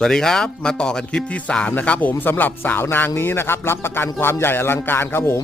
สวัสดีครับ มาต่อกันคลิปที่ 3 นะครับผมสำหรับสาวนางนี้นะครับ รับประกันความใหญ่อลังการครับผม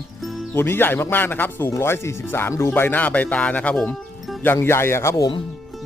ตัวนี้ใหญ่มากๆนะครับ สูง 143 ดูใบหน้าใบตานะครับผมอย่างใหญ่อะครับผม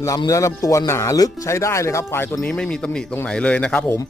ลำเนื้อลำตัวหนาลึกใช้ได้เลยครับควายตัวนี้ไม่มีตำหนิตรงไหนเลยนะครับผม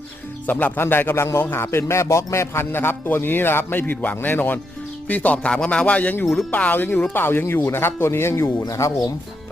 สำหรับท่านใดกำลังมองหาเป็นแม่บล็อกแม่พันธุ์นะครับ ตัวนี้นะครับไม่ผิดหวังแน่นอน ที่สอบถามกันมาว่ายังอยู่หรือเปล่ายังอยู่หรือเปล่ายังอยู่นะครับ ตัวนี้ยังอยู่นะครับ ผม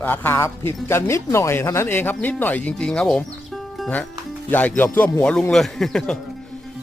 ราคาผิดกันนิดหน่อยเท่านั้นเองครับนิดหน่อยจริง ๆ ครับผมนะฮะ ใหญ่เกือบท่วมหัวลุงเลย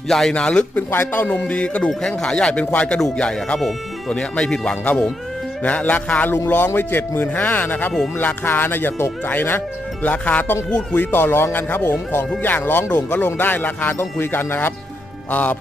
ใหญ่หนาลึกเป็นควายเต้านมดีกระดูกแข้งขาใหญ่เป็นควายกระดูกใหญ่อะครับผมตัวนี้ไม่ผิดหวังครับผมนะราคาลุงร้องไว้ 75,000นะครับผมราคานะอย่าตกใจนะ ราคาต้องพูดคุยต่อรองกันครับผมของทุกอย่างร้องโด่งก็ลงได้ราคาต้องคุยกันนะครับ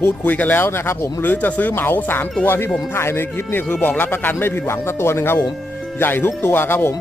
พูดคุยกันแล้วนะครับผมหรือจะซื้อเหมา 3 ตัวที่ผมถ่ายในคลิปนี่คือบอกรับประกันไม่ผิดหวังสักตัวหนึ่งครับผมใหญ่ทุกตัวครับผม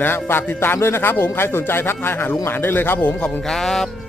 นะฝากติดตามด้วยนะครับผมใครสนใจทักทายหาลุงหมานได้เลยครับผมขอบคุณครับ